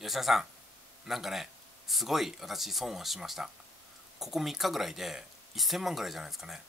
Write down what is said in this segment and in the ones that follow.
吉田さんなんかねすごい私損をしました。ここ3日ぐらいで1000万ぐらいじゃないですかね。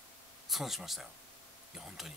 損しましたよ。いや本当に。い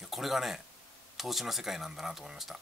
やこれがね投資の世界なんだなと思いました。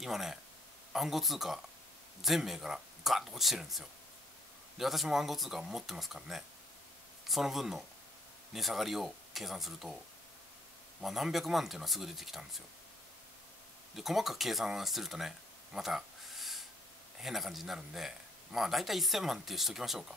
今ね暗号通貨全銘柄ガッと落ちてるんですよ。で私も暗号通貨持ってますからね。その分の値下がりを計算すると、まあ、何百万っていうのはすぐ出てきたんですよ。で細かく計算するとねまた変な感じになるんでまあ大体1000万ってしときましょうか。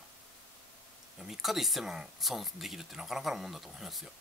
3日で1000万損できるってなかなかのもんだと思いますよ、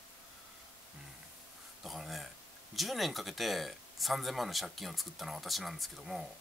うん、だからね10年かけて3000万の借金を作ったのは私なんですけども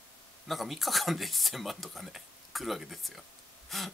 なんか3日間で1000万とかね来るわけですよ、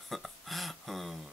うん、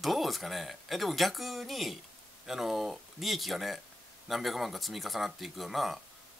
どうですかね。えでも逆にあの利益がね何百万か積み重なっていくような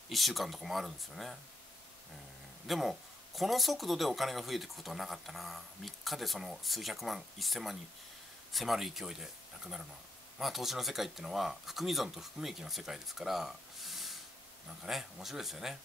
1週間とかもあるんですよね、うん、でもこの速度でお金が増えていくことはなかったな。3日でその数百万1000万に迫る勢いでなくなるのは。まあ投資の世界っていうのは含み損と含み益の世界ですからなんかね面白いですよね。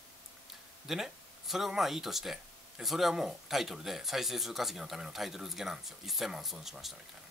でねそれをまあいいとしてそれはもうタイトルで再生数稼ぎのためのタイトル付けなんですよ。1000万損しましたみたいな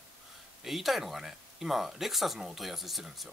言いたいのがね今レクサスのお問い合わせしてるんですよ。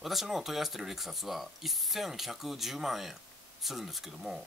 私の問い合わせてるレクサスは1110万円するんですけども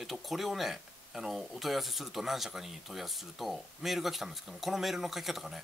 えっとこれをねあのお問い合わせすると何社かに問い合わせするとメールが来たんですけどもこのメールの書き方がね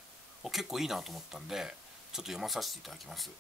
結構いいなと思ったんでちょっと読まさせていただきます。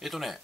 えっとね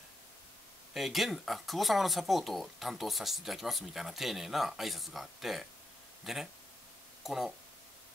えー、現あ久保様のサポートを担当させていただきますみたいな丁寧な挨拶があってでねこの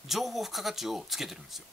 情報付加価値をつけてるんですよ。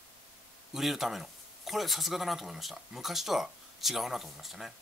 売れるための。これさすがだなと思いました。昔とは違うなと思いましたね。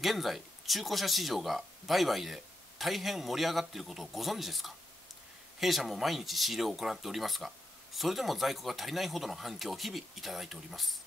現在中古車市場が売買で大変盛り上がっていることをご存知ですか？弊社も毎日仕入れを行っておりますがそれでも在庫が足りないほどの反響を日々いただいております。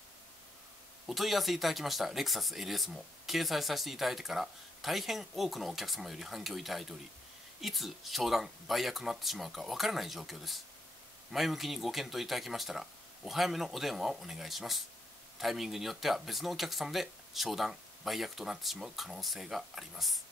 お問い合わせいただきましたレクサス LS も掲載させていただいてから大変多くのお客様より反響をいただいておりいつ商談売約となってしまうかわからない状況です。前向きにご検討いただきましたらお早めのお電話をお願いします。タイミングによっては別のお客様で商談売約となってしまう可能性があります。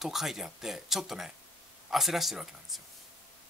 と書いてあってちょっとね焦らしてるわけなんですよ。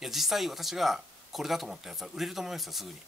いや実際私がこれだと思ったやつは売れると思いますよすぐに。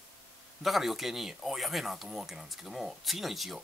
だから余計におやべえなと思うわけなんですけども次の一行。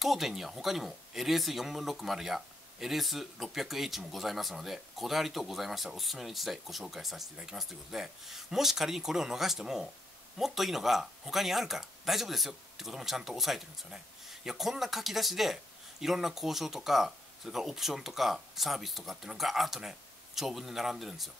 当店には他にも LS4 分60や LS600H もございますのでこだわり等ございましたらおすすめの1台ご紹介させていただきますということでもし仮にこれを逃してももっといいのが他にあるから大丈夫ですよってこともちゃんと押さえてるんですよね。いやこんな書き出しでいろんな交渉とかそれからオプションとかサービスとかっていうのがガーッとね長文で並んでるんですよ。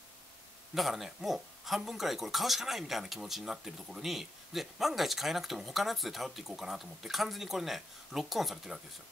だからねもう半分くらいこれ買うしかないみたいな気持ちになってるところにで万が一買えなくても他のやつで頼っていこうかなと思って完全にこれねロックオンされてるわけですよ。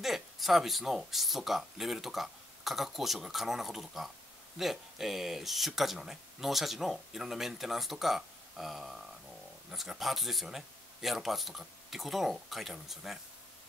でサービスの質とかレベルとか価格交渉が可能なこととかで、えー、出荷時のね納車時のいろんなメンテナンスとかあのなんですかパーツですよね。エアロパーツとかってことの書いてあるんですよね。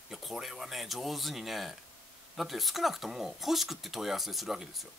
いやこれはね上手にねだって少なくとも欲しくって問い合わせするわけですよ。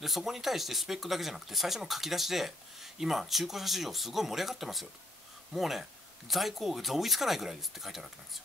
でそこに対してスペックだけじゃなくて最初の書き出しで今中古車市場すごい盛り上がってますよと。もうね在庫が追いつかないぐらいですって書いてあるわけなんですよ、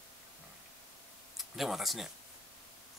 でも私ね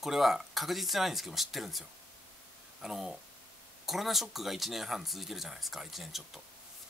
これは確実じゃないんですけども知ってるんですよ。あのコロナショックが1年半続いてるじゃないですか1年ちょっと。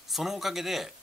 そのおかげで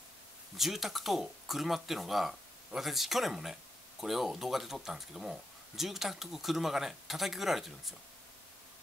住宅と車っていうのが私去年もねこれを動画で撮ったんですけども住宅と車がね叩き売られてるんですよ。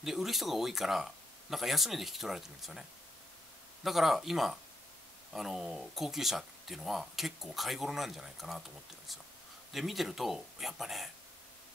で売る人が多いからなんか安値で引き取られてるんですよね。だから今あの高級車っていうのは結構買い頃なんじゃないかなと思ってるんですよ。で見てるとやっぱね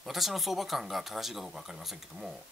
私の相場感が正しいかどうか分かりませんけども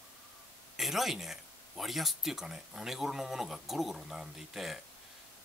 えらいね割安っていうかねお値頃のものがゴロゴロ並んでいて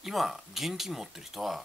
今現金持ってる人は、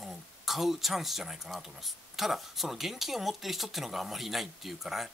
うん、買うチャンスじゃないかなと思います。ただその現金を持ってる人っていうのがあんまりいないっていうからね、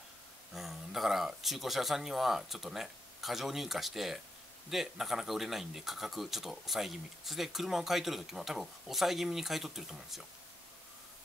うん、だから中古車屋さんにはちょっとね過剰入荷してでなかなか売れないんで価格ちょっと抑え気味。そして車を買い取る時も多分抑え気味に買い取ってると思うんですよ。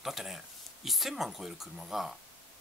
だってね1000万超える車が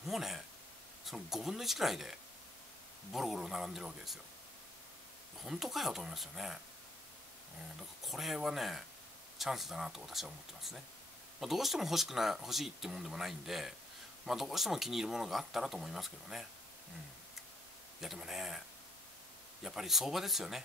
もうねその5分の1くらいでボロボロ並んでるわけですよ。本当かよと思いますよね、うん、だからこれはねチャンスだなと私は思ってますね、まあ、どうしても欲しくない欲しいってもんでもないんで、まあ、どうしても気に入るものがあったらと思いますけどね、うん、いやでもねやっぱり相場ですよね。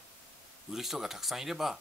売る人がたくさんいれば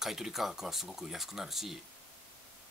買取価格はすごく安くなるし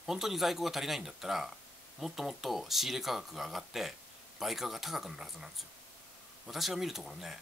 本当に在庫が足りないんだったらもっともっと仕入れ価格が上がって売価が高くなるはずなんですよ。私が見るところね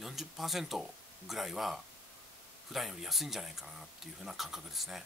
40%ぐらいは普段より安いんじゃないかなっていう風な感覚ですね、うん、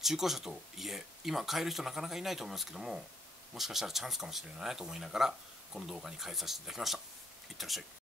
中古車といえ今買える人なかなかいないと思いますけどももしかしたらチャンスかもしれないと思いながらこの動画に変えさせていただきました。いってらっしゃい。